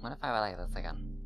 What if I were like this again?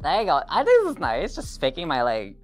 There you go. I think this is nice. Just faking my like.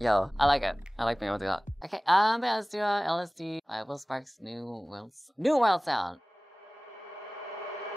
Yo, I like it. I like being able to do that. Okay, um, let's do uh, LSD. I Will Sparks new world. New World Sound.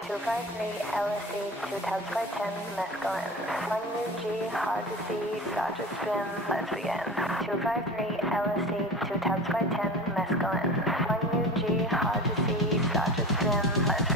253 LSD, 2 times by 10 mescaline. 1 UG, hard to see, to spin, let's begin. 253 LSD, 2 times by 10 mescaline. 1 UG, hard to see, to spin, let's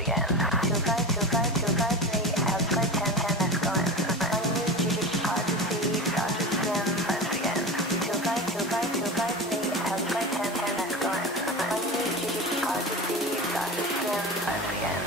let's begin.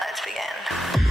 Let's begin.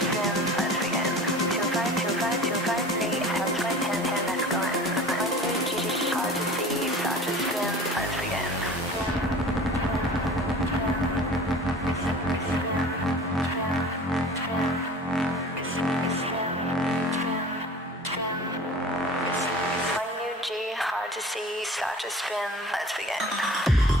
See, start to spin. Let's begin.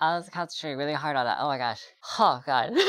I was concentrating really hard on that. Oh my gosh. Oh god.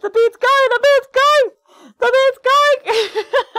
The beat's going, the beat's going! The beat's going!